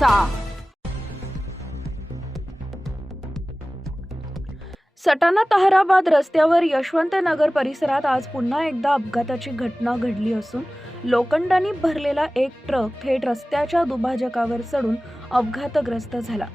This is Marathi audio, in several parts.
करायचा सटाणा ताहराबाद रस्त्यावर यशवंतनगर परिसरात आज पुन्हा एकदा अपघाताची घटना घडली असून लोखंडाने भरलेला एक ट्रक थेट रस्त्याच्या दुभाजकावर चढून अपघातग्रस्त झाला.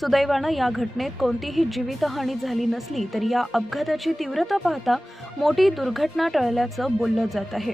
सुदैवानं या घटनेत कोणतीही जीवितहानी झाली नसली तरी या अपघाताची तीव्रता पाहता मोठी दुर्घटना टळल्याचं बोललं जात आहे.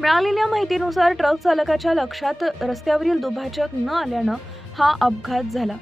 मिळालेल्या माहितीनुसार ट्रक चालकाच्या लक्षात रस्त्यावरील दुभाजक न आल्यानं हा अपघात झाला.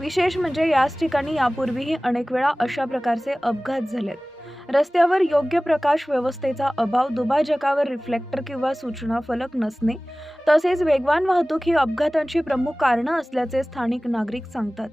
विशेष म्हणजे याच ठिकाणी यापूर्वीही अनेक वेळा अशा प्रकारचे अपघात झालेत. रस्त्यावर योग्य प्रकाश व्यवस्थेचा अभाव दुभाजकावर रिफ्लेक्टर किंवा सूचना फलक नसणे तसेच वेगवान वाहतूक ही अपघातांची प्रमुख कारणं असल्याचे स्थानिक नागरिक सांगतात.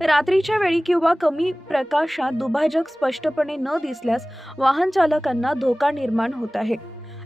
रात्रीच्या वेळी किंवा कमी प्रकाशात दुभाजक स्पष्टपणे न दिसल्यास वाहन चालकांना धोका निर्माण होत आहे.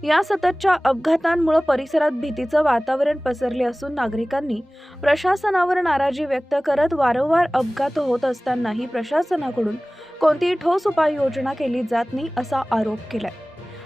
या सततच्या अपघातांमुळे परिसरात भीतीचं वातावरण पसरले असून नागरिकांनी प्रशासनावर नाराजी व्यक्त करत वारंवार अपघात होत असतानाही प्रशासनाकडून कोणतीही ठोस उपाययोजना केली जात नाही असा आरोप केलाय.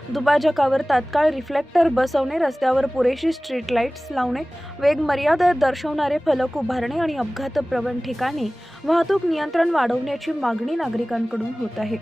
दुभाजकावर तात्काळ रिफ्लेक्टर बसवणे रस्त्यावर पुरेशी स्ट्रीट लाईट्स लावणे वेग मर्यादा दर्शवणारे फलक उभारणे आणि अपघातप्रवण ठिकाणी वाहतूक नियंत्रण वाढवण्याची मागणी नागरिकांकडून होत आहे.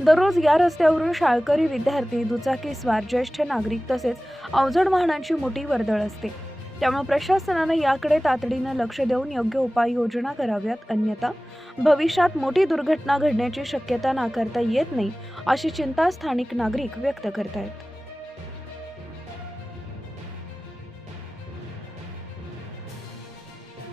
दररोज या रस्त्यावरून शाळकरी विद्यार्थी दुचाकी स्वार ज्येष्ठ नागरिक तसेच अवजड वाहनांची मोठी वर्दळ असते. त्यामुळे प्रशासनानं याकडे तातडीनं लक्ष देऊन योग्य उपाययोजना कराव्यात. अन्यथा भविष्यात मोठी दुर्घटना घडण्याची शक्यता नाकारता येत नाही अशी चिंता स्थानिक नागरिक व्यक्त करतायत.